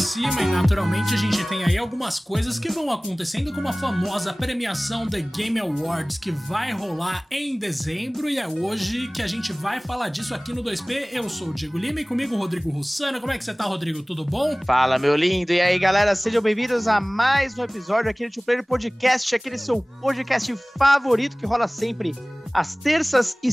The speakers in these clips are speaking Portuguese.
e naturalmente a gente tem aí algumas coisas que vão acontecendo, como a famosa premiação The Game Awards que vai rolar em dezembro e é hoje que a gente vai falar disso aqui no 2P. Eu sou o Diego Lima e comigo o Rodrigo Russana. Como é que você tá, Rodrigo? Tudo bom? Fala, meu lindo. E aí, galera, sejam bem-vindos a mais um episódio aqui do Tio Player Podcast, aquele seu podcast favorito que rola sempre às terças e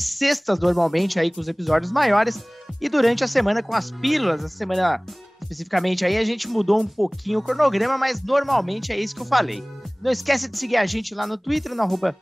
sextas, normalmente, aí com os episódios maiores, e durante a semana com as pílulas, a semana especificamente aí a gente mudou um pouquinho o cronograma, mas normalmente é isso que eu falei. Não esquece de seguir a gente lá no Twitter, no arroba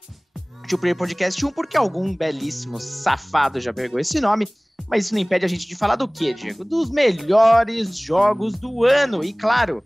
Podcast 1, porque algum belíssimo safado já pegou esse nome. Mas isso não impede a gente de falar do quê, Diego? Dos melhores jogos do ano. E claro,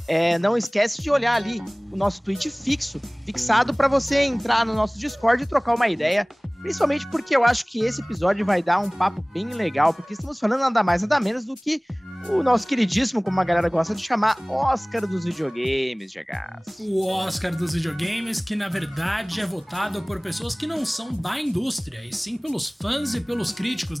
é, não esquece de olhar ali o nosso tweet fixo, fixado para você entrar no nosso Discord e trocar uma ideia. Principalmente porque eu acho que esse episódio vai dar um papo bem legal, porque estamos falando nada mais, nada menos do que o nosso queridíssimo, como a galera gosta de chamar, Oscar dos videogames, GHs. O Oscar dos videogames, que na verdade é votado por pessoas que não são da indústria, e sim pelos fãs e pelos críticos,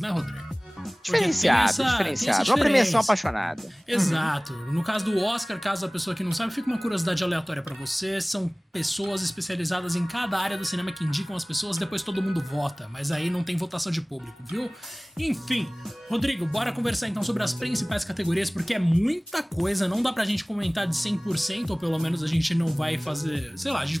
né, Rodrigo? Diferenciado, essa, diferenciado. Uma premiação apaixonada. Exato. Uhum. No caso do Oscar, caso a pessoa que não sabe, fica uma curiosidade aleatória para você. São pessoas especializadas em cada área do cinema que indicam as pessoas, depois todo mundo vota. Mas aí não tem votação de público, viu? Enfim, Rodrigo, bora conversar então sobre as principais categorias, porque é muita coisa, não dá pra gente comentar de 100%, ou pelo menos a gente não vai fazer. Sei lá, a gente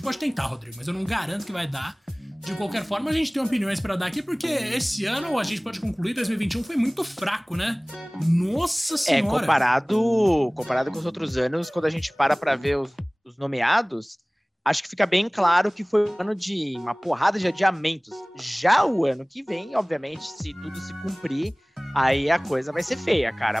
pode tentar, Rodrigo, mas eu não garanto que vai dar. De qualquer forma, a gente tem opiniões para dar aqui, porque esse ano a gente pode concluir 2021 foi muito fraco, né? Nossa é, senhora! É, comparado, comparado com os outros anos, quando a gente para pra ver os, os nomeados, acho que fica bem claro que foi um ano de uma porrada de adiamentos. Já o ano que vem, obviamente, se tudo se cumprir, aí a coisa vai ser feia, cara.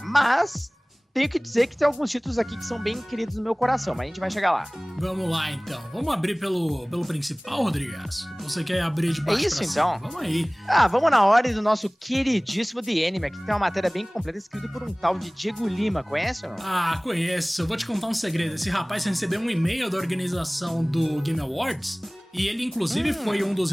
Mas tenho que dizer que tem alguns títulos aqui que são bem queridos no meu coração, mas a gente vai chegar lá. Vamos lá, então. Vamos abrir pelo, pelo principal, Rodrigues? Você quer abrir de baixo É isso, então? Vamos aí. Ah, vamos na ordem do nosso queridíssimo The Anime, aqui tem uma matéria bem completa escrita por um tal de Diego Lima. Conhece ou não? Ah, conheço. Eu vou te contar um segredo. Esse rapaz recebeu um e-mail da organização do Game Awards e ele, inclusive, hum. foi um dos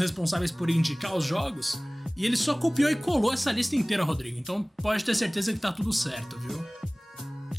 responsáveis por indicar os jogos. E ele só copiou e colou essa lista inteira, Rodrigo. Então pode ter certeza que tá tudo certo, viu?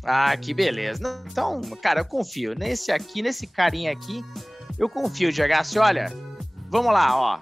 Ah, que beleza. Então, cara, eu confio. Nesse aqui, nesse carinha aqui, eu confio, Diagasse. Olha, vamos lá, ó.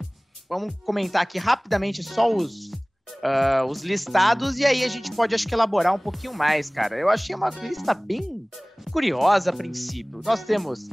Vamos comentar aqui rapidamente só os, uh, os listados e aí a gente pode, acho que, elaborar um pouquinho mais, cara. Eu achei uma lista bem curiosa a princípio. Nós temos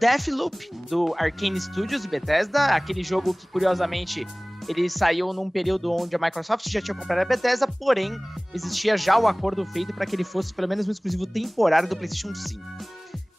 Deathloop, do Arkane Studios e Bethesda, aquele jogo que, curiosamente, ele saiu num período onde a Microsoft já tinha comprado a Bethesda, porém existia já o acordo feito para que ele fosse pelo menos um exclusivo temporário do PlayStation 5.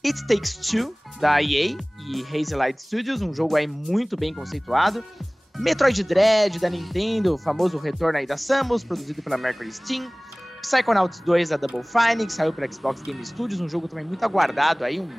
It Takes Two, da EA e Hazelight Studios, um jogo aí muito bem conceituado. Metroid Dread, da Nintendo, o famoso retorno aí da Samus, produzido pela Mercury Steam. Psychonauts 2, da Double Fine, que saiu para Xbox Game Studios, um jogo também muito aguardado aí, um,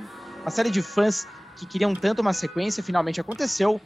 uma série de fãs que queriam tanto uma sequência, finalmente aconteceu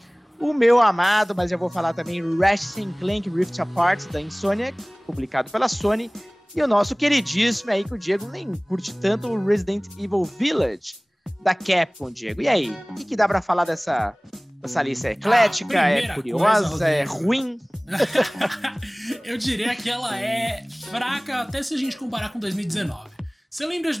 o meu amado, mas eu vou falar também Ratchet Clank Rift Apart da Insomniac, publicado pela Sony, e o nosso queridíssimo aí que o Diego nem curte tanto, o Resident Evil Village da Capcom, Diego. E aí, o que, que dá para falar dessa essa lista é eclética, ah, é curiosa, coisa, é ruim? eu diria que ela é fraca até se a gente comparar com 2019. Você lembra de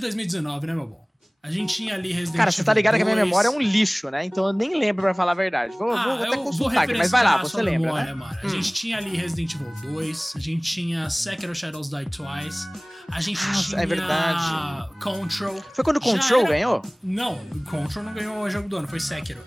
2019, né, meu bom? A gente tinha ali Resident Cara, você tá ligado 2. que a minha memória é um lixo, né? Então eu nem lembro pra falar a verdade. Vou, ah, vou até consultar aqui, mas vai lá, você lembra, memória, né? Mano. A hum. gente tinha ali Resident Evil 2, a gente tinha Sekiro Shadows Die Twice, a gente Nossa, tinha é verdade. Control. Foi quando o Control era... ganhou? Não, Control não ganhou o jogo do ano, foi Sekiro.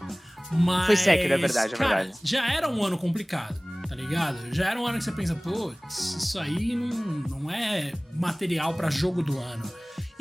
Mas, foi Sekiro, é verdade, é cara, verdade. Já era um ano complicado, tá ligado? Já era um ano que você pensa, pô, isso aí não, não é material para jogo do ano.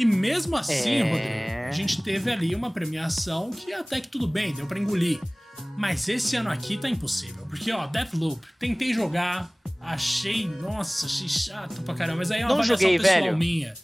E mesmo assim, é... Rodrigo, a gente teve ali uma premiação que até que tudo bem, deu para engolir. Mas esse ano aqui tá impossível. Porque, ó, Deathloop, tentei jogar, achei, nossa, achei chato pra caramba. Mas aí é uma não joguei, pessoal velho. minha.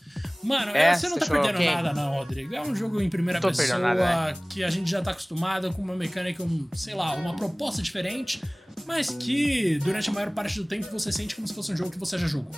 Mano, é, você não tá perdendo nada, não, Rodrigo. É um jogo em primeira pessoa nada, é. que a gente já tá acostumado com uma mecânica, um, sei lá, uma proposta diferente mas que durante a maior parte do tempo você sente como se fosse um jogo que você já jogou.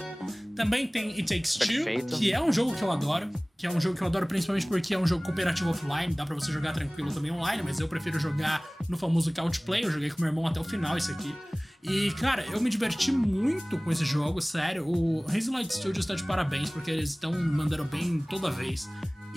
Também tem It Takes Two, que é um jogo que eu adoro, que é um jogo que eu adoro principalmente porque é um jogo cooperativo offline, dá para você jogar tranquilo também online, mas eu prefiro jogar no famoso couch play, eu joguei com meu irmão até o final isso aqui. E, cara, eu me diverti muito com esse jogo, sério. O Hazelight Studios tá de parabéns, porque eles estão mandando bem toda vez.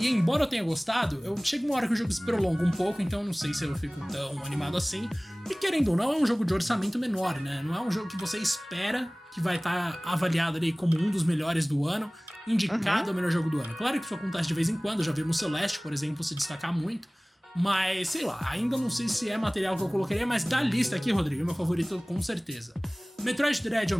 E embora eu tenha gostado, eu chego uma hora que o jogo se prolonga um pouco, então não sei se eu fico tão animado assim. E querendo ou não, é um jogo de orçamento menor, né? Não é um jogo que você espera que vai estar tá avaliado ali como um dos melhores do ano, indicado uhum. ao melhor jogo do ano. Claro que isso acontece de vez em quando, já vimos Celeste, por exemplo, se destacar muito. Mas, sei lá, ainda não sei se é material que eu colocaria, mas da lista aqui, Rodrigo, é meu favorito com certeza. Metroid Dread eu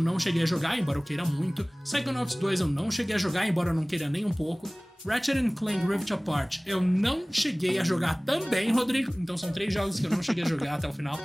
não cheguei a jogar, embora eu queira muito. Psychonauts 2 eu não cheguei a jogar, embora eu não queira nem um pouco. Ratchet Clank Rift Apart eu não cheguei a jogar também, Rodrigo. Então são três jogos que eu não cheguei a jogar até o final.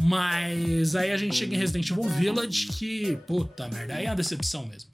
Mas aí a gente chega em Resident Evil Village, que, puta merda, aí é uma decepção mesmo.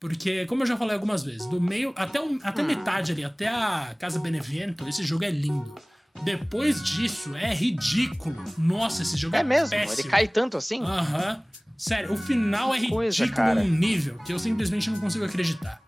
Porque, como eu já falei algumas vezes, do meio até, o, até metade ali, até a Casa Benevento, esse jogo é lindo. Depois disso, é ridículo. Nossa, esse jogo é, é mesmo? Péssimo. Ele cai tanto assim? Aham. Uhum. Sério, o final é ridículo Coisa, num nível que eu simplesmente não consigo acreditar.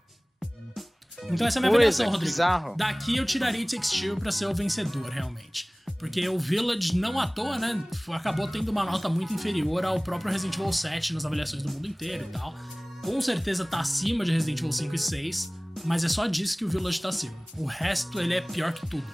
Então essa é a minha avaliação, Rodrigo. Bizarro. Daqui eu tiraria Takes Two pra ser o vencedor, realmente. Porque o Village, não à toa, né, acabou tendo uma nota muito inferior ao próprio Resident Evil 7 nas avaliações do mundo inteiro e tal. Com certeza tá acima de Resident Evil 5 e 6, mas é só disso que o Village tá acima. O resto, ele é pior que tudo.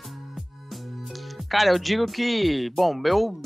Cara, eu digo que, bom, eu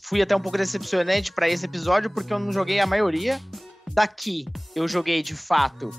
fui até um pouco decepcionante para esse episódio porque eu não joguei a maioria. Daqui eu joguei de fato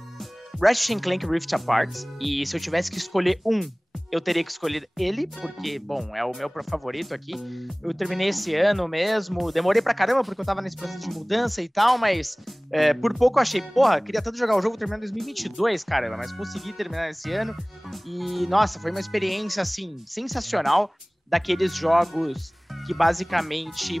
Ratchet Clank Rift Apart e se eu tivesse que escolher um, eu teria que escolher ele, porque, bom, é o meu favorito aqui. Eu terminei esse ano mesmo, demorei pra caramba porque eu tava nesse processo de mudança e tal, mas é, por pouco eu achei, porra, queria tanto jogar o jogo terminar em 2022, caramba, mas consegui terminar esse ano e, nossa, foi uma experiência, assim, sensacional daqueles jogos que basicamente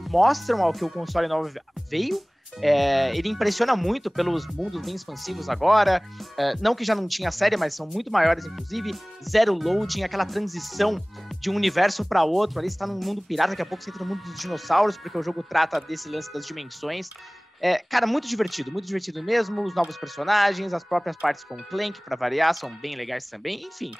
mostram ao que o console novo veio. É, ele impressiona muito pelos mundos bem expansivos agora. É, não que já não tinha série, mas são muito maiores, inclusive. Zero loading, aquela transição de um universo para outro. Ali está num mundo pirata, daqui a pouco você entra no mundo dos dinossauros, porque o jogo trata desse lance das dimensões. É, cara, muito divertido, muito divertido mesmo. Os novos personagens, as próprias partes com o Clank, para variar, são bem legais também. Enfim,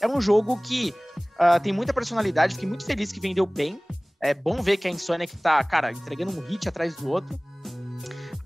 é um jogo que uh, tem muita personalidade. Fiquei muito feliz que vendeu bem. É bom ver que a Insomniac tá, cara, entregando um hit atrás do outro.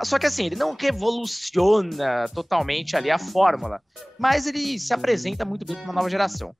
Só que assim, ele não revoluciona totalmente ali a fórmula, mas ele se apresenta muito bem para uma nova geração.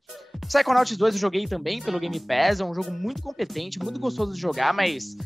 Psychonauts 2 eu joguei também pelo Game Pass, é um jogo muito competente, muito gostoso de jogar, mas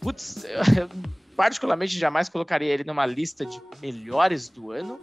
putz, particularmente jamais colocaria ele numa lista de melhores do ano.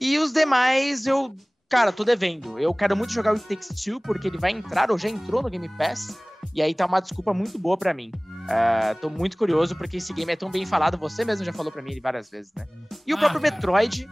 E os demais eu, cara, tô devendo. Eu quero muito jogar o It Takes Two porque ele vai entrar ou já entrou no Game Pass. E aí tá uma desculpa muito boa para mim. Uh, tô muito curioso porque esse game é tão bem falado. Você mesmo já falou para mim ele várias vezes, né? E o ah, próprio cara. Metroid.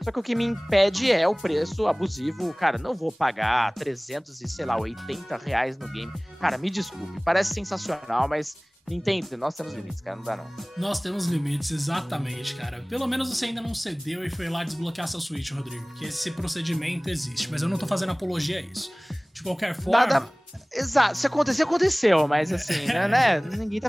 Só que o que me impede é o preço abusivo. Cara, não vou pagar 300 e, sei lá, 80 reais no game. Cara, me desculpe. Parece sensacional, mas Nintendo, nós temos limites, cara, não dá não. Nós temos limites, exatamente, cara. Pelo menos você ainda não cedeu e foi lá desbloquear seu Switch, Rodrigo, porque esse procedimento existe, mas eu não tô fazendo apologia a isso. De qualquer forma. Nada... Exato, se acontecer, aconteceu, mas assim, né, né? Ninguém tá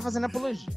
fazendo apologia.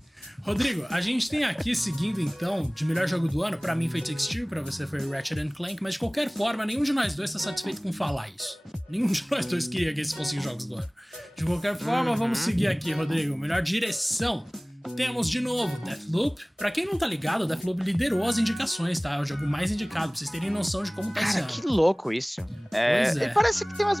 Rodrigo, a gente tem aqui seguindo então de melhor jogo do ano, para mim foi Takes Two, pra você foi Ratchet Clank, mas de qualquer forma, nenhum de nós dois tá satisfeito com falar isso. Nenhum de nós dois queria que esses fossem jogos do ano. De qualquer forma, uhum. vamos seguir aqui, Rodrigo. Melhor direção. Temos de novo Deathloop. Pra quem não tá ligado, Deathloop liderou as indicações, tá? É o jogo mais indicado, pra vocês terem noção de como tá Cara, que louco isso. É, é. Parece que tem umas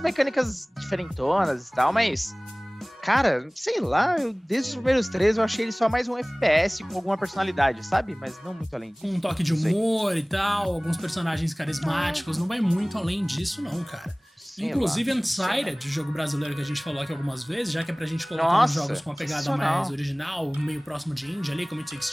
mecânicas diferentonas e tal, mas cara, sei lá, eu, desde os primeiros três eu achei ele só mais um FPS com alguma personalidade, sabe? Mas não muito além disso. Com um toque de humor e tal, alguns personagens carismáticos, não vai muito além disso, não, cara. Sei Inclusive, lá, Unsighted, jogo brasileiro que a gente falou aqui algumas vezes, já que é pra gente colocar Nossa, uns jogos com a pegada mais original, meio próximo de indie ali, como It Takes.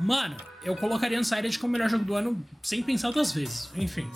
Mano, eu colocaria Unsighted como o melhor jogo do ano sem pensar duas vezes. Enfim.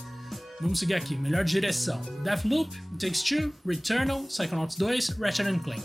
Vamos seguir aqui. Melhor direção: Deathloop, Takes Two, Returnal, Psychonauts 2, Ratchet Clank.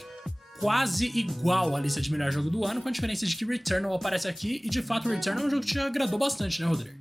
Quase igual a lista de melhor jogo do ano, com a diferença de que Returnal aparece aqui e de fato Returnal é um jogo que te agradou bastante, né, Rodrigo?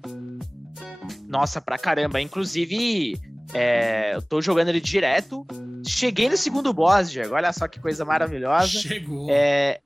Nossa, pra caramba. Inclusive, é, eu tô jogando ele direto. Cheguei no segundo boss, Diego. Olha só que coisa maravilhosa. Chegou. É,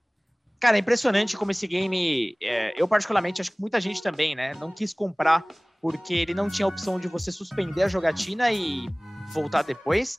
cara, é impressionante como esse game. É, eu, particularmente, acho que muita gente também, né? Não quis comprar porque ele não tinha a opção de você suspender a jogatina e voltar depois.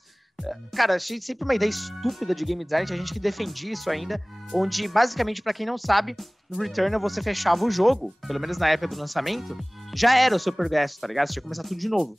Cara, achei sempre uma ideia estúpida de game design, tinha gente que defendia isso ainda, onde basicamente, para quem não sabe, no Returnal você fechava o jogo, pelo menos na época do lançamento, já era o seu progresso, tá ligado? Você tinha que começar tudo de novo.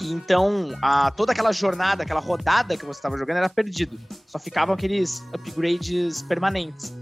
E então, a, toda aquela jornada, aquela rodada que você estava jogando era perdido. Só ficavam aqueles upgrades permanentes.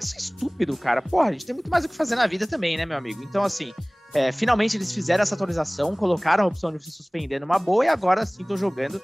Isso é estúpido, cara. Porra, a gente tem muito mais o que fazer na vida também, né, meu amigo? Então, assim, é, finalmente eles fizeram essa atualização, colocaram a opção de se suspender numa boa e agora sim estão jogando.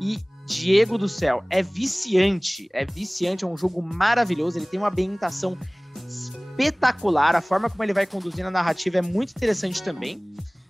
E Diego do céu, é viciante, é viciante, é um jogo maravilhoso, ele tem uma ambientação espetacular, a forma como ele vai conduzindo a narrativa é muito interessante também.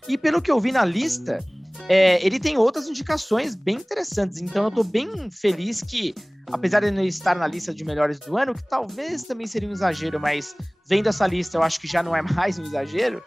E pelo que eu vi na lista, é, ele tem outras indicações bem interessantes, então eu tô bem feliz que, apesar de não estar na lista de melhores do ano, que talvez também seria um exagero, mas vendo essa lista eu acho que já não é mais um exagero,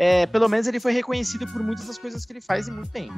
é, pelo menos ele foi reconhecido por muitas das coisas que ele faz e muito bem.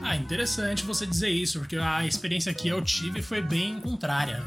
Ah, interessante você dizer isso, porque a experiência que eu tive foi bem contrária.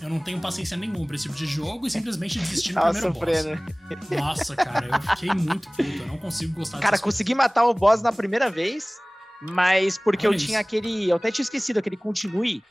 Eu não tenho paciência nenhuma pra esse tipo de jogo e simplesmente desisti no primeiro sofrendo. boss. Nossa, cara, eu fiquei muito puto, eu não consigo gostar Cara, consegui coisas. matar o boss na primeira vez, mas porque Olha eu isso. tinha aquele. Eu até tinha esquecido aquele continue.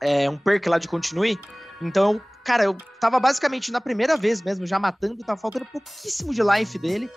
É, um perk lá de continue. Então, cara, eu tava basicamente na primeira vez mesmo, já matando, tava faltando pouquíssimo de life dele.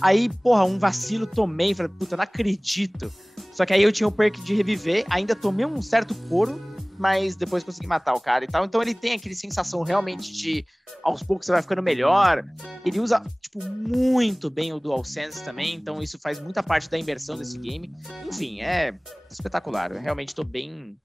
Aí, porra, um vacilo tomei, falei, puta, não acredito. Só que aí eu tinha o perk de reviver, ainda tomei um certo couro, mas depois consegui matar o cara e tal. Então ele tem aquele sensação realmente de aos poucos você vai ficando melhor. Ele usa, tipo, muito bem o DualSense também, então isso faz muita parte da imersão desse game. Enfim, é espetacular. Eu realmente tô bem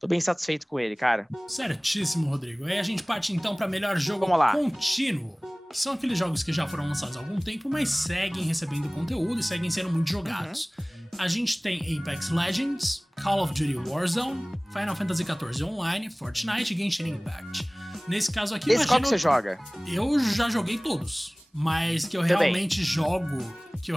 Tô bem satisfeito com ele, cara. Certíssimo, Rodrigo. Aí a gente parte então para melhor jogo contínuo que são aqueles jogos que já foram lançados há algum tempo, mas seguem recebendo conteúdo e seguem sendo muito jogados. Uhum. A gente tem Apex Legends, Call of Duty Warzone, Final Fantasy XIV Online, Fortnite e Genshin Impact. Nesse caso aqui, Esse qual que você joga? Eu já joguei todos, mas que eu Também. realmente jogo, que eu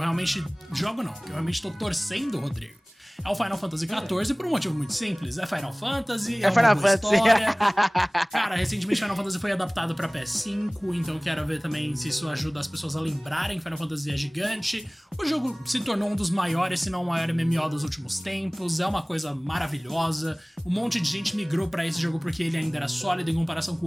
realmente jogo não, que eu realmente tô torcendo, Rodrigo é o Final Fantasy XIV por um motivo muito simples. É Final Fantasy, é, é Final Fantasy. história. Cara, recentemente Final Fantasy foi adaptado pra PS5, então quero ver também se isso ajuda as pessoas a lembrarem Final Fantasy é gigante. O jogo se tornou um dos maiores, se não o maior MMO dos últimos tempos. É uma coisa maravilhosa. Um monte de gente migrou para esse jogo porque ele ainda era sólido em comparação com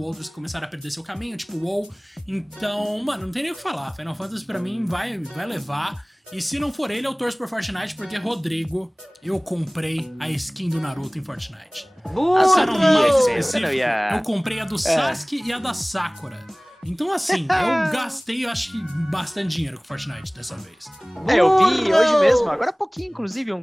outros que começaram a perder seu caminho, tipo WoW. Então, mano, não tem nem o que falar. Final Fantasy para mim vai, vai levar. E se não for ele, eu torço por Fortnite, porque Rodrigo, eu comprei a skin do Naruto em Fortnite. Não, não, eu comprei a do é. Sasuke e a da Sakura. Então, assim, eu gastei, eu acho que bastante dinheiro com Fortnite dessa vez. É, eu vi hoje mesmo, agora há pouquinho, inclusive, um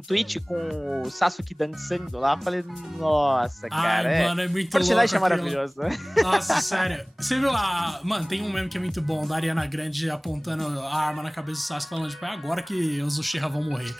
tweet com o Sasuke dançando lá. Falei, nossa, cara. Ai, é... mano, é muito Fortnite louco é maravilhoso, né? Nossa, sério. Você viu lá, mano, tem um meme que é muito bom, da Ariana Grande apontando a arma na cabeça do Sasuke, falando, tipo, é agora que os Uchiha vão morrer.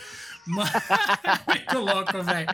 Muito louco, velho.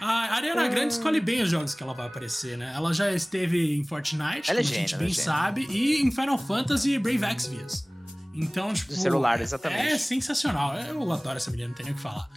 A Ariana Grande escolhe bem os jogos que ela vai aparecer, né? Ela já esteve em Fortnite, é como a gente bem sabe, e em Final Fantasy e Brave Exvius. Então, tipo. Do celular, exatamente. É sensacional. Eu adoro essa menina, não tem nem o que falar.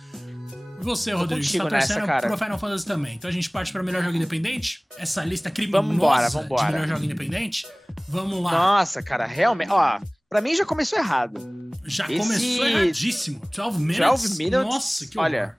E você, Rodrigo, você tá torcendo nessa, pro Final Fantasy também. Então a gente parte pra melhor jogo independente? Essa lista criminosa vamos embora. de melhor jogo independente? Vamos lá. Nossa, cara, realmente. Ó, Pra mim já começou errado. Já Esse... começou erradíssimo. 12 minutes. 12 minutes. Nossa, que Olha,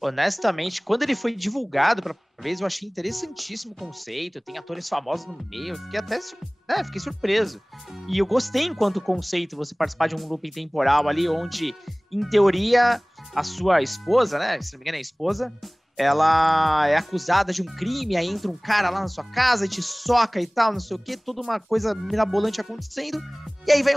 honestamente, quando ele foi divulgado pra vez, eu achei interessantíssimo o conceito. Tem atores famosos no meio. Fiquei até né, fiquei surpreso. E eu gostei enquanto conceito você participar de um looping temporal ali, onde, em teoria, a sua esposa, né? Se não me engano, é a esposa, ela é acusada de um crime, aí entra um cara lá na sua casa e te soca e tal, não sei o que, toda uma coisa mirabolante acontecendo, e aí vem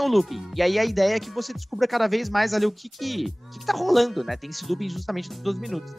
o looping. E aí a ideia é que você descubra cada vez mais ali o que que, que, que tá rolando, né? Tem esse looping justamente dos 12 minutos.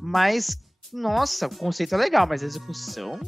Mas, nossa, o conceito é legal, mas a execução.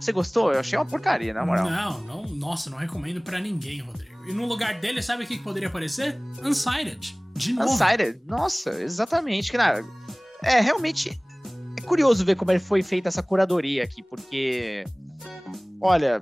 Você gostou? Eu achei uma porcaria, na moral. Não, não, nossa, não recomendo para ninguém, Rodrigo. E no lugar dele, sabe o que poderia aparecer? Unsighted. De novo. Unsighted, nossa, exatamente. Cara, é realmente é curioso ver como foi feita essa curadoria aqui, porque. Olha.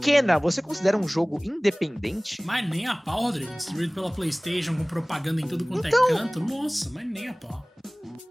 Kena, você considera um jogo independente? Mas nem a pau, Rodrigo. Distribuído pela PlayStation, com propaganda em tudo quanto é então, é canto. Nossa, mas nem a pau.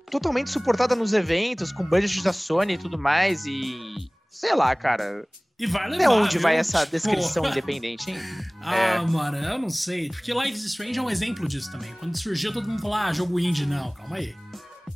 Totalmente suportada nos eventos, com budget da Sony e tudo mais, e. Sei lá, cara. E vai levar. Até onde viu? vai essa tipo, descrição independente, hein? ah, é. mano, eu não sei. Porque Life is Strange é um exemplo disso também. Quando surgiu, todo mundo falou, ah, jogo indie. Não, calma aí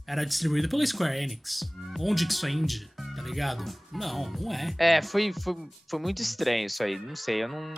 era distribuído pela Square Enix. Onde que isso é indie? Ligado? Não, não é. É, foi, foi, foi muito estranho isso aí. Não sei, eu não.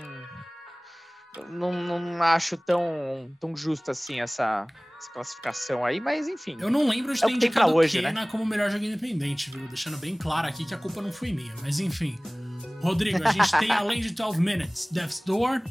Não, não acho tão, tão justo assim essa, essa classificação aí, mas enfim. Eu não lembro de É ter o que pra indicado hoje, Kena né? como melhor jogo independente, viu? Deixando bem claro aqui que a culpa não foi minha, mas enfim. Rodrigo, a gente tem além de 12 Minutes, Death's Door,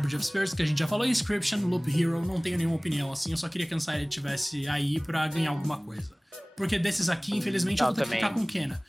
Bridge of Spirits, que a gente já falou, Inscription, Loop Hero, não tenho nenhuma opinião assim, eu só queria que a Anxiety tivesse aí pra ganhar alguma coisa. Porque desses aqui, infelizmente, eu vou ter que também. ficar com Kena.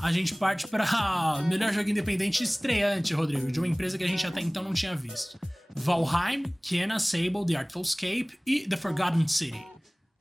A gente parte pra melhor jogo independente estreante, Rodrigo, de uma empresa que a gente até então não tinha visto. Valheim, Kena, Sable, The Artful Escape e The Forgotten City.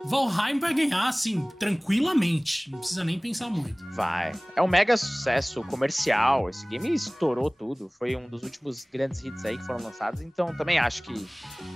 Valheim vai ganhar, assim, tranquilamente. Não precisa nem pensar muito. Vai. É um mega sucesso comercial. Esse game estourou tudo. Foi um dos últimos grandes hits aí que foram lançados. Então também acho que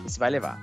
esse vai levar.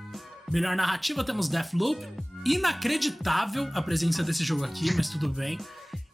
Melhor narrativa temos Deathloop. Inacreditável a presença desse jogo aqui, mas tudo bem.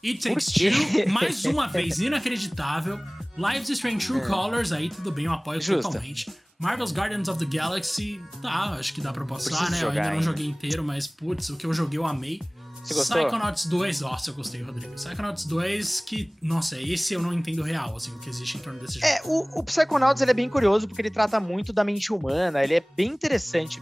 It Takes? Two, mais uma vez, inacreditável. Lives Strange True Colors, aí tudo bem, eu apoio É. Justo. totalmente. Marvel's Guardians of the Galaxy, tá, acho que dá pra passar, Preciso né? Eu jogar ainda não joguei inteiro, mas putz, o que eu joguei eu amei. Você gostou? Psychonauts 2, nossa, eu gostei, Rodrigo. Psychonauts 2, que, nossa, esse eu não entendo real, assim, o que existe em torno desse jogo. É, o, o Psychonauts ele é bem curioso porque ele trata muito da mente humana, ele é bem interessante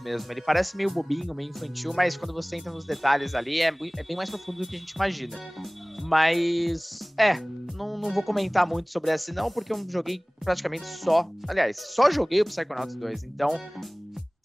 mesmo. Ele parece meio bobinho, meio infantil, mas quando você entra nos detalhes ali, é, é bem mais profundo do que a gente imagina. Mas, é, não, não vou comentar muito sobre essa não, porque eu joguei praticamente só. Aliás, só joguei o Psychonauts 2, então.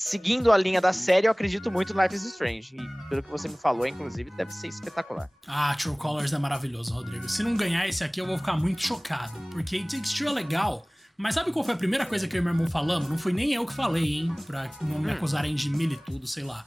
Seguindo a linha da série, eu acredito muito no Life is Strange. E pelo que você me falou, inclusive, deve ser espetacular. Ah, True Colors é maravilhoso, Rodrigo. Se não ganhar esse aqui, eu vou ficar muito chocado. Porque It Takes Two é legal. Mas sabe qual foi a primeira coisa que eu e meu irmão falamos? Não foi nem eu que falei, hein? Pra não me Hum. acusarem de mil e tudo, sei lá.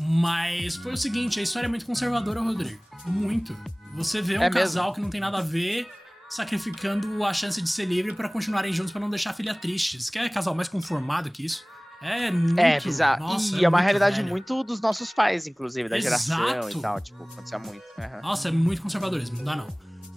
Mas foi o seguinte, a história é muito conservadora, Rodrigo. Muito. Você vê um É mesmo? casal que não tem nada a ver sacrificando a chance de ser livre pra continuarem juntos pra não deixar a filha triste. Você quer casal mais conformado que isso? É muito... É, bizarro. Nossa, e é, uma muito realidade velho. muito dos nossos pais, inclusive, da geração Exato. e tal. Tipo, acontecia muito. Aham. Nossa, é muito conservadorismo, não dá não.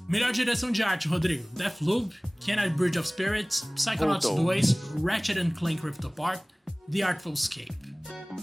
Melhor direção de arte, Rodrigo. Deathloop, Kena Bridge of Spirits, Psychonauts Voltou. 2, Ratchet and Clank Rift Apart, The Artful Escape.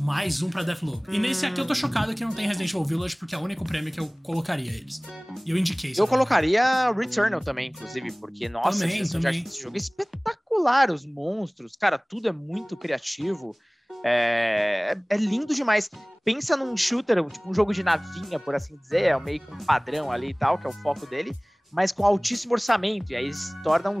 Mais um pra Deathloop. E nesse aqui eu tô chocado que não tem Resident Evil Village, porque é o único prêmio que eu colocaria eles. E eu indiquei isso. Eu colocaria Returnal também, inclusive, porque, nossa, Também, arte também. desse jogo é espetacular. Os monstros, cara, tudo é muito criativo. É, é- é lindo demais. Pensa num shooter, tipo um jogo de navinha, por assim dizer, é meio que um padrão ali e tal, que é o foco dele, mas com altíssimo orçamento, e aí se torna um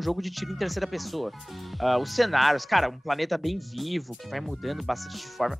jogo de tiro em terceira pessoa. Ah, os cenários, cara, um planeta bem vivo, que vai mudando bastante de forma.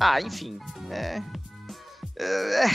Ah, enfim. É. é-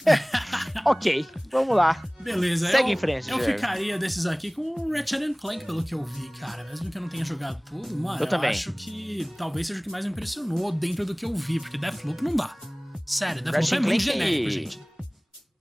ok, vamos lá. Beleza. Segue eu, em frente, Eu Diego. ficaria desses aqui com o Ratchet and Clank, pelo que eu vi, cara. Mesmo que eu não tenha jogado tudo, mano, Eu também. acho que talvez seja o que mais me impressionou dentro do que eu vi, porque Deathloop não dá. Sério, Deathloop Ratchet é muito Clank- genérico, gente.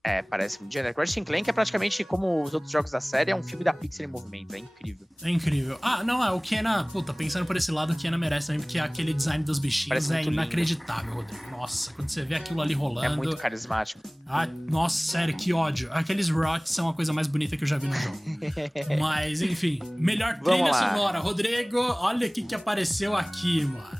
É, parece muito genérico. Ratchet Clank é praticamente como os outros jogos da série, é um filme da Pixar em movimento, é incrível. É incrível. Ah, não, é o Kena. Puta, pensando por esse lado, o Kena merece também, porque aquele design dos bichinhos Parece é muito lindo. inacreditável, Rodrigo. Nossa, quando você vê aquilo ali rolando. É muito carismático. Ah, nossa, sério, que ódio. Aqueles rots são a coisa mais bonita que eu já vi no jogo. Mas, enfim, melhor trilha sonora. Rodrigo, olha o que, que apareceu aqui, mano.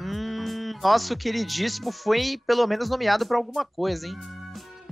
Hum, nosso queridíssimo foi pelo menos nomeado pra alguma coisa, hein?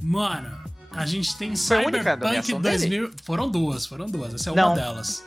Mano, a gente tem Foi Cyberpunk nomeação 2000. Foram duas, foram duas. Essa é Não. uma delas.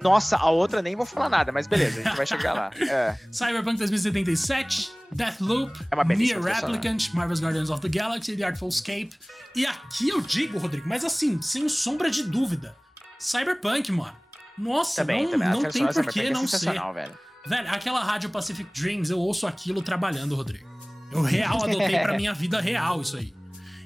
Nossa, a outra nem vou falar nada, mas beleza, a gente vai chegar lá. É. Cyberpunk 2077, Deathloop, É Nier trilha Replicant, Marvel's Guardians of the Galaxy, The Artful Escape. E aqui eu digo, Rodrigo, mas assim, sem sombra de dúvida, Cyberpunk, mano. Nossa, Também, não, também. Não tem por que é não ser. sensacional, velho. Velho, aquela rádio Pacific Dreams, eu ouço aquilo trabalhando, Rodrigo. Eu real adotei pra minha vida real isso aí.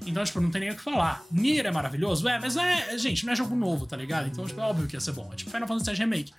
Então, tipo, não tem nem o que falar. Nier é maravilhoso? É, mas é, gente, não é jogo novo, tá ligado? Então, tipo, é óbvio que ia ser bom. É tipo Final Fantasy VII Remake.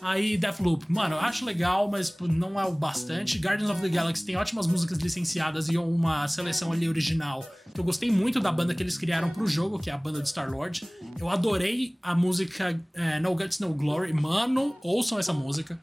Aí, Deathloop. Mano, eu acho legal, mas não é o bastante. Guardians of the Galaxy tem ótimas músicas licenciadas e uma seleção ali original. Eu gostei muito da banda que eles criaram pro jogo, que é a banda de Star-Lord. Eu adorei a música é, No Guts, No Glory. Mano, ouçam essa música.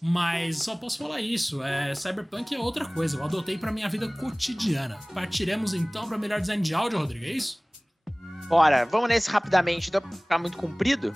Mas só posso falar isso. É, Cyberpunk é outra coisa. Eu adotei pra minha vida cotidiana. Partiremos então pra melhor design de áudio, Rodrigo, é isso? Bora, vamos nesse rapidamente, então ficar muito comprido.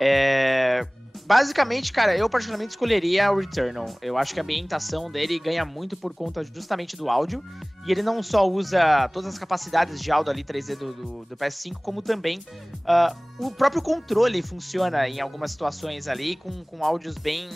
É, Basicamente, cara, eu particularmente escolheria o Returnal. Eu acho que a ambientação dele ganha muito por conta justamente do áudio. E ele não só usa todas as capacidades de áudio ali 3D do, do, do PS5, como também ah, o próprio controle funciona em algumas situações ali com, com áudios bem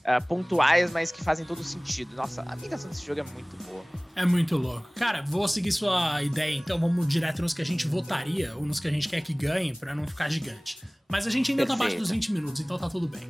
uh, pontuais, mas que fazem todo sentido. Nossa, a migração desse jogo é muito boa. É muito louco. Cara, vou seguir sua ideia, então vamos direto nos que a gente votaria ou nos que a gente quer que ganhe para não ficar gigante. Mas a gente ainda Perfeito. tá abaixo dos 20 minutos, então tá tudo bem.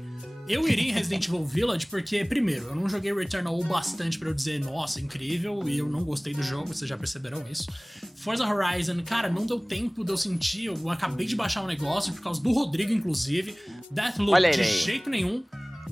Eu iria em Resident Evil Village porque, primeiro, eu não joguei Returnal bastante para eu dizer, nossa, incrível, e eu não gostei do jogo, vocês já perceberam isso. Forza Horizon, cara, não deu tempo de eu sentir, eu acabei de baixar o um negócio por causa do Rodrigo, inclusive. Deathloop, de jeito nenhum.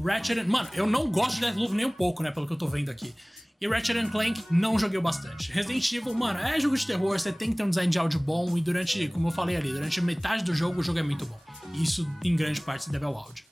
Ratchet, mano, eu não gosto de Deathloop nem um pouco, né, pelo que eu tô vendo aqui. E Ratchet Clank não joguei bastante. Resident Evil, mano, é jogo de terror, você tem que ter um design de áudio bom e durante, como eu falei ali, durante metade do jogo o jogo é muito bom. Isso em grande parte se deve ao áudio.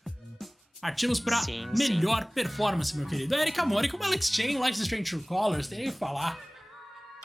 Partimos pra sim, melhor sim. performance, meu querido. Eric Amori como Alex Chain, Life Strange True Colors, tem que falar.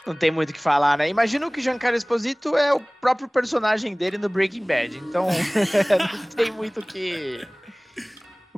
Não tem muito o que falar, né? Imagina que Giancarlo Esposito é o próprio personagem dele no Breaking Bad. Então, não tem muito o que, o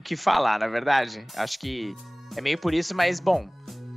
que falar, na verdade. Acho que é meio por isso, mas, bom,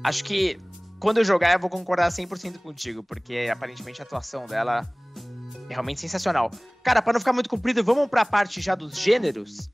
Acho que quando eu jogar eu vou concordar 100% contigo, porque aparentemente a atuação dela é realmente sensacional. Cara, para não ficar muito comprido, vamos para a parte já dos gêneros.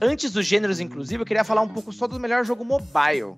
Antes dos gêneros, inclusive, eu queria falar um pouco só do melhor jogo mobile.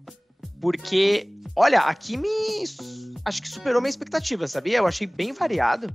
Porque, olha, aqui me. Acho que superou minha expectativa, sabia? Eu achei bem variado.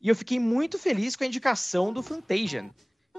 E eu fiquei muito feliz com a indicação do Fantasian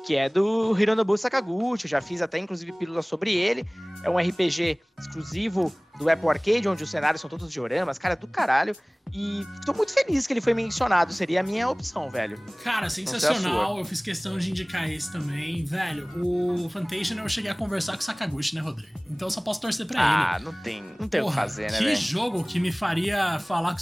que é do Hironobu Sakaguchi. Eu já fiz até, inclusive, pílula sobre ele. É um RPG exclusivo do Apple Arcade, onde os cenários são todos dioramas. Cara, do caralho. E tô muito feliz que ele foi mencionado. Seria a minha opção, velho. Cara, sensacional. Eu fiz questão de indicar esse também. Velho, o Fantasia eu cheguei a conversar com o Sakaguchi, né, Rodrigo? Então eu só posso torcer pra ah, ele. Ah, não tem, não tem o que fazer, né, Que véio? jogo que me faria falar com o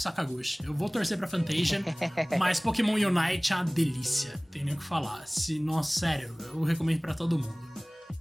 Sakaguchi. Eu vou torcer pra Fantasia, mas Pokémon Unite é uma delícia. Tem nem o que falar. Se, nossa, sério, eu recomendo para todo mundo.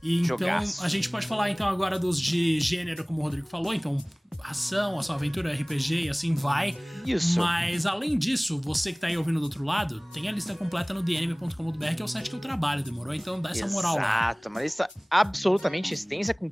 E então Jogaço. a gente pode falar então agora dos de gênero, como o Rodrigo falou, então ação, a sua aventura, RPG e assim vai. Isso. Mas além disso, você que tá aí ouvindo do outro lado, tem a lista completa no dnm.com.br, que é o site que eu trabalho, demorou? Então dá essa moral Exato, lá. Exato, uma lista absolutamente extensa com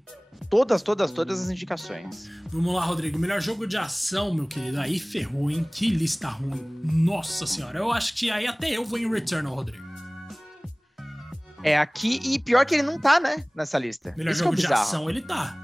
todas, todas, todas as indicações. Vamos lá, Rodrigo. Melhor jogo de ação, meu querido. Aí ferrou, hein? Que lista ruim. Nossa senhora. Eu acho que aí até eu vou em Returnal, Rodrigo. É aqui, e pior que ele não tá, né, nessa lista. Melhor Isso é jogo é de ação, ele tá.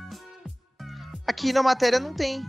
Aqui na matéria não tem.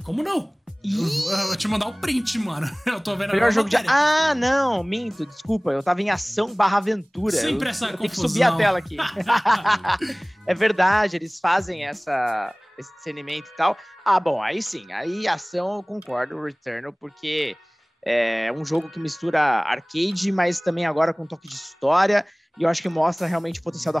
Como não? Eu, eu vou te mandar o print, mano. Eu tô vendo Melhor jogo matéria. de. Ah, não, minto, desculpa. Eu tava em ação barra aventura. Sempre eu, essa eu confusão. Tem que subir a tela aqui. é verdade, eles fazem essa, esse discernimento e tal. Ah, bom, aí sim. Aí ação eu concordo, Returnal, porque é um jogo que mistura arcade, mas também agora com um toque de história. E eu acho que mostra realmente o potencial da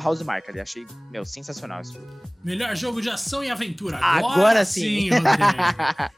House Mark ali. Achei, meu, sensacional esse jogo. Melhor jogo de ação e aventura. Agora, Agora sim,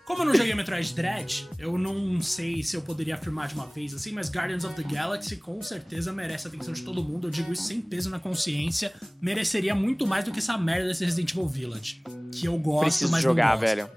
Como eu não joguei Metroid Dread, eu não sei se eu poderia afirmar de uma vez assim, mas Guardians of the Galaxy com certeza merece a atenção de todo mundo. Eu digo isso sem peso na consciência. Mereceria muito mais do que essa merda desse Resident Evil Village. Que eu gosto, Preciso mas jogar, não gosto. velho.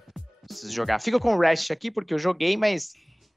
Preciso jogar. Fica com o Rest aqui, porque eu joguei, mas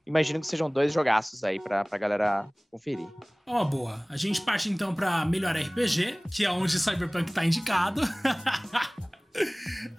imagino que sejam dois jogaços aí pra, pra galera conferir. Ó, oh, boa. A gente parte então pra melhor RPG, que é onde Cyberpunk tá indicado.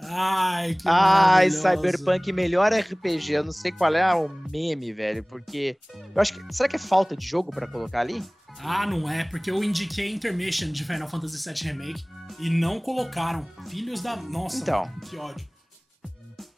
Ai, que Ai, Cyberpunk melhor RPG. Eu não sei qual é o meme, velho, porque eu acho que será que é falta de jogo para colocar ali? Ah, não é, porque eu indiquei Intermission de Final Fantasy VII Remake e não colocaram. Filhos da nossa, então, mano, que ódio.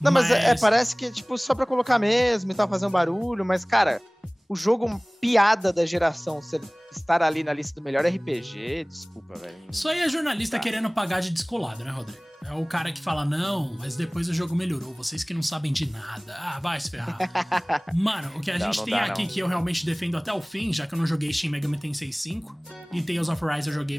Não, mas, é, mas... É, parece que, tipo, só pra colocar mesmo e tal, fazer um barulho, mas, cara, o jogo piada da geração ser, estar ali na lista do melhor RPG, desculpa, velho. Isso aí é jornalista tá. querendo pagar de descolado, né, Rodrigo? É o cara que fala, não, mas depois o jogo melhorou, vocês que não sabem de nada. Ah, vai se ferrar. Mano, o que a não, gente não tem dá, aqui não. que eu realmente defendo até o fim, já que eu não joguei Shin Megami Tensei 5, e Tales of Rise eu joguei,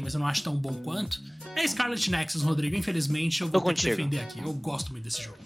mas eu não acho tão bom quanto, é Scarlet Nexus, Rodrigo. Infelizmente, eu vou ter que defender aqui. Eu gosto muito desse jogo.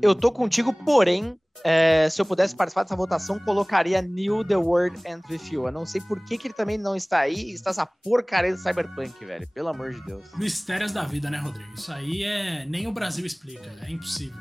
Eu tô contigo, porém, é, se eu pudesse participar dessa votação, colocaria New The World and With You. Eu não sei por que, que ele também não está aí está essa porcaria do Cyberpunk, velho. Pelo amor de Deus. Mistérios da vida, né, Rodrigo? Isso aí é. Nem o Brasil explica, é impossível.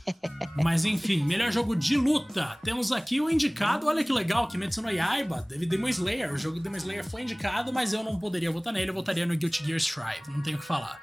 Mas enfim, melhor jogo de luta. Temos aqui o indicado, olha que legal, que mencionou Yaiba, David Demon Slayer. O jogo Demon Slayer foi indicado, mas eu não poderia votar nele, eu votaria no Guilty Gear Strive. Não tenho o que falar.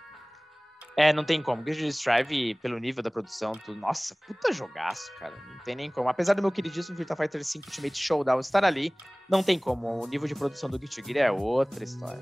É, não tem como. Guilty Strive, pelo nível da produção, tudo. Nossa, puta jogaço, cara. Não tem nem como. Apesar do meu queridíssimo Virtua Fighter 5 Ultimate Showdown estar ali, não tem como. O nível de produção do Guilty Gear é outra história.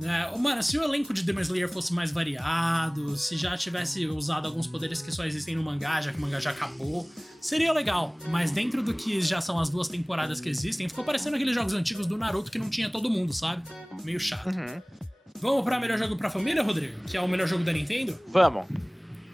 É, mano, se o elenco de Demon Slayer fosse mais variado, se já tivesse usado alguns poderes que só existem no mangá, já que o mangá já acabou, seria legal. Mas dentro do que já são as duas temporadas que existem, ficou parecendo aqueles jogos antigos do Naruto que não tinha todo mundo, sabe? Meio chato. Uhum. Vamos pra melhor jogo pra família, Rodrigo? Que é o melhor jogo da Nintendo? Vamos.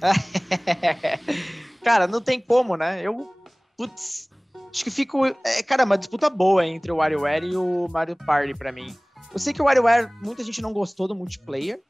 cara, não tem como, né? Eu. Putz. Acho que fico. É, cara, uma disputa boa entre o WarioWare e o Mario Party pra mim. Eu sei que o WarioWare, muita gente não gostou do multiplayer.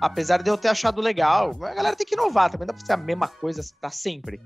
Apesar de eu ter achado legal. A galera tem que inovar também, não dá pra ser a mesma coisa tá sempre.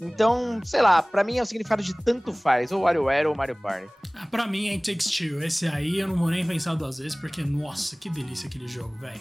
Então, sei lá, pra mim é o significado de tanto faz, ou WarioWare ou Mario Party. Ah, pra mim é It Takes Two. Esse aí eu não vou nem pensar duas vezes, porque, nossa, que delícia aquele jogo, velho.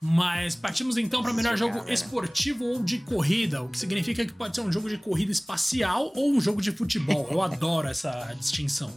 Mas partimos então para melhor jogo esportivo ou de corrida, o que significa que pode ser um jogo de corrida espacial ou um jogo de futebol. Eu adoro essa distinção.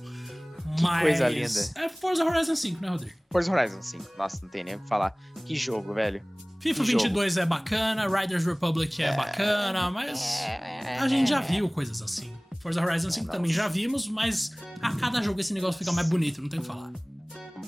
Que Mas coisa linda. É Forza Horizon 5, né, Rodrigo? Forza Horizon 5. Nossa, não tem nem o que falar. Que jogo, velho. FIFA que 22 jogo. é bacana, Riders Republic é, é bacana, mas é, a gente já viu coisas assim. Forza Horizon 5 também já vimos, mas a cada jogo esse negócio fica mais bonito, não tem o que falar.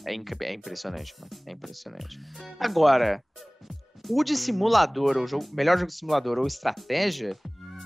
É, é impressionante, mano. É impressionante. Agora, o de simulador, o jogo, melhor jogo de simulador ou estratégia,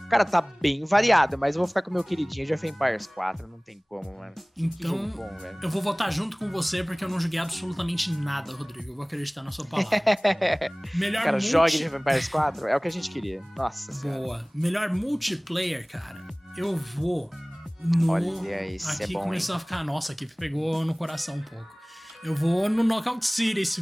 Cara, tá bem variado, mas eu vou ficar com o meu queridinho de of Empires 4, não tem como, mano. Então, bom, eu vou votar junto com você porque eu não joguei absolutamente nada, Rodrigo. Eu vou acreditar na sua palavra. Melhor Cara, multi... jogue de of Empires 4, é o que a gente queria. Nossa Boa. Senhora. Melhor multiplayer, cara. Eu vou no... Olha, isso aqui é bom, começou hein? a ficar, nossa, aqui pegou no coração um pouco. Eu vou no Knockout City, esse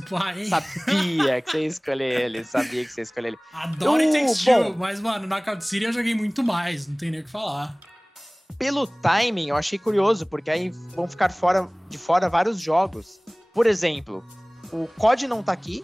pai. Sabia que você ia escolher ele, sabia que você ia escolher ele. Adoro uh, Takes Two, mas, mano, Knockout City eu joguei muito mais, não tem nem o que falar. Pelo timing, eu achei curioso, porque aí vão ficar fora, de fora vários jogos. Por exemplo, o COD não tá aqui,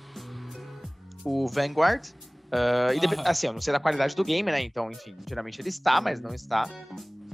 o Vanguard. Uh, e assim, eu não sei da qualidade do game, né? Então, enfim, geralmente ele está, mas não está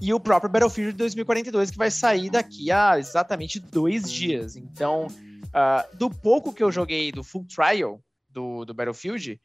e o próprio Battlefield 2042, que vai sair daqui a exatamente dois dias. Então, uh, do pouco que eu joguei do Full Trial do, do Battlefield,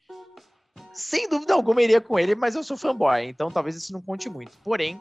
sem dúvida alguma iria com ele, mas eu sou fanboy, então talvez isso não conte muito. Porém,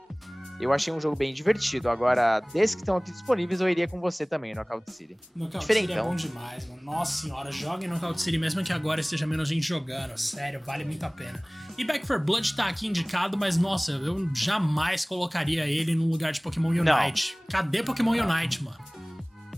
eu achei um jogo bem divertido. Agora, desses que estão aqui disponíveis, eu iria com você também, Knockout City. Knockout City é bom demais, mano. Nossa senhora, jogue Knockout City, mesmo que agora esteja menos gente jogando. Sério, vale muito a pena. E Back 4 Blood tá aqui indicado, mas nossa, eu jamais colocaria ele no lugar de Pokémon Unite. Não. Cadê Pokémon não. Unite, mano?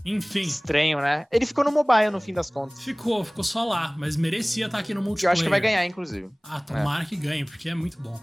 Enfim. Estranho, né? Ele ficou no mobile no fim das contas. Ficou, ficou só lá, mas merecia estar aqui no multiplayer. Eu acho que vai ganhar, inclusive. Ah, tomara é. que ganhe, porque é muito bom.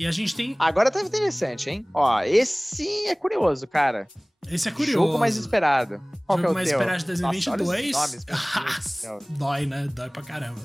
E a gente tem. Agora tá interessante, hein? Ó, esse é curioso, cara. Esse é curioso. Jogo mais esperado. Qual Jogo é mais teu? esperado de 2022? Nossa, Dói, né? Dói pra caramba.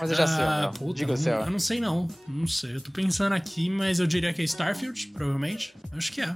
Mas eu já sei, ah, puta, Diga o seu. Eu não sei, não. Não sei. Eu tô pensando aqui, mas eu diria que é Starfield, provavelmente. Acho que é.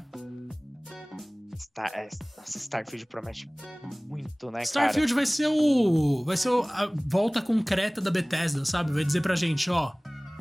Star, é, nossa, Starfield promete muito, né, Starfield cara? vai ser o. Vai ser o, a volta concreta da Bethesda, sabe? Vai dizer pra gente, ó.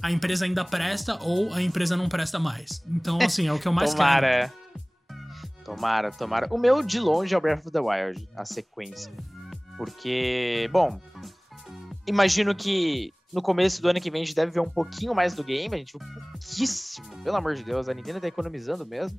A empresa ainda presta ou a empresa não presta mais. Então, assim, é o que eu mais tomara, quero. Tomara, tomara. O meu, de longe, é o Breath of the Wild, a sequência. Porque, bom, imagino que no começo do ano que vem a gente deve ver um pouquinho mais do game. A gente viu pouquíssimo, pelo amor de Deus. A Nintendo tá economizando mesmo.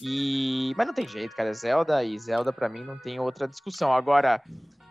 E... Mas não tem jeito, cara. Zelda e Zelda, para mim, não tem outra discussão. Agora,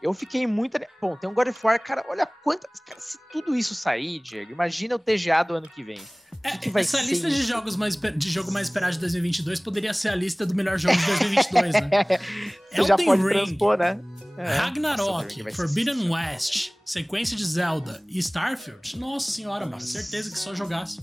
eu fiquei muito. Bom, tem um God of War, cara, olha quantas. Cara, se tudo isso sair, Diego, imagina o TGA do ano que vem. É, que que essa lista de jogos mais de jogo mais esperado de 2022 poderia ser a lista do melhor jogo de 2022, né? Você Elden já pode Ring, transpor, né? É. Ragnarok, Nossa, Forbidden West, sequência de Zelda e Starfield. Nossa senhora, mano, certeza que só jogasse.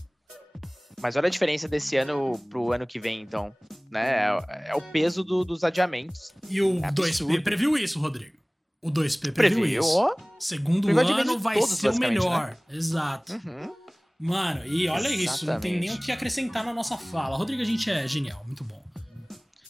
Mas olha a diferença desse ano pro ano que vem, então. Né? É, é o peso do, dos adiamentos. E o é 2P previu isso, Rodrigo. O 2P previu, isso. Segundo previu ano vai todos, ser o melhor. Né? Exato. Uhum. Mano, e olha Exatamente. isso, não tem nem o que acrescentar na nossa fala. Rodrigo, a gente é genial, muito bom.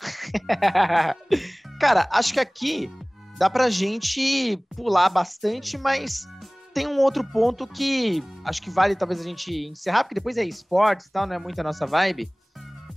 Cara, acho que aqui dá pra gente pular bastante, mas tem um outro ponto que acho que vale talvez a gente encerrar, porque depois é esportes e tal, não é muito a nossa vibe.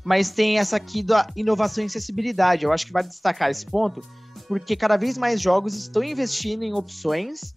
Mas tem essa aqui da inovação e acessibilidade. Eu acho que vale destacar esse ponto, porque cada vez mais jogos estão investindo em opções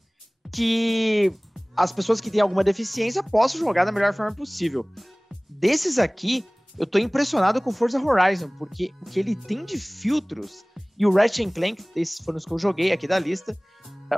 que as pessoas que têm alguma deficiência possam jogar da melhor forma possível. Desses aqui, eu tô impressionado com Forza Horizon, porque o que ele tem de filtros, e o Ratchet Clank, esses foram os que eu joguei aqui da lista,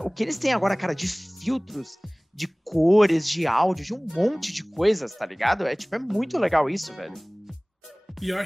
o que eles têm agora, cara, de filtros, de cores, de áudio, de um monte de coisas, tá ligado? É tipo, é muito legal isso, velho.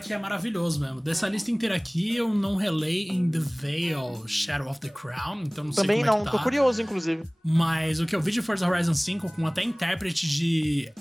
Que é maravilhoso mesmo. Dessa lista inteira aqui, eu não relei em The Veil Shadow of the Crown, então não Também sei como não, é que tá. tô curioso, inclusive. Mas o que eu vi de Forza Horizon 5 com até intérprete de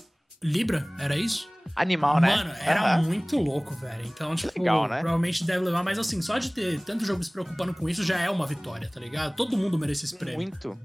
Libra, era isso? Animal, né? Mano, era Uhum. muito louco, velho. Então, tipo, legal, né? provavelmente deve levar, mas assim, só de ter tanto jogo se preocupando com isso já é uma vitória, tá ligado? Todo mundo merece esse prêmio. Muito.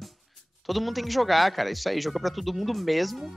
Todo mundo tem que jogar, cara. Isso aí, joga pra todo mundo mesmo.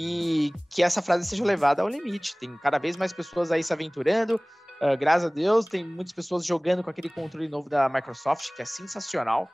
E que essa frase seja levada ao limite. Tem cada vez mais pessoas aí se aventurando. Ah, graças a Deus, tem muitas pessoas jogando com aquele controle novo da Microsoft, que é sensacional.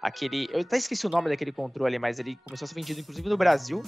Aquele. Eu até esqueci o nome daquele controle, mas ele começou a ser vendido, inclusive, no Brasil.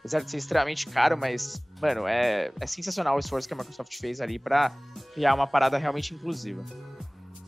Apesar de ser extremamente caro, mas, mano, é, é sensacional o esforço que a Microsoft fez ali pra criar uma parada realmente inclusiva.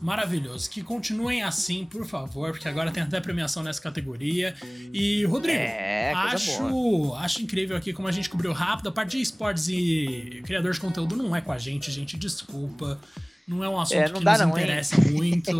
Maravilhoso. Que continuem assim, por favor, porque agora tem até premiação nessa categoria. E, Rodrigo, É, acho, boa. acho incrível aqui como a gente cobriu rápido. A parte de esportes e criador de conteúdo não é com a gente, gente. Desculpa. Não é um assunto É, que dá nos não, hein? interessa muito.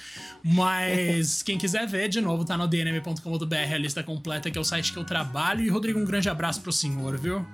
Mas quem quiser ver, de novo, tá no dnm.com.br a lista completa, que é o site que eu trabalho. E, Rodrigo, um grande abraço pro senhor, viu?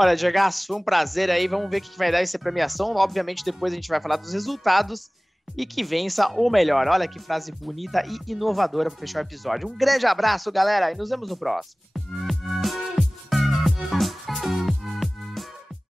Olha, Diego, foi um prazer aí. Vamos ver o que que vai dar essa premiação. Obviamente, depois a gente vai falar dos resultados e que vença o melhor. Olha que frase bonita e inovadora para fechar o episódio. Um grande abraço, galera, e nos vemos no próximo.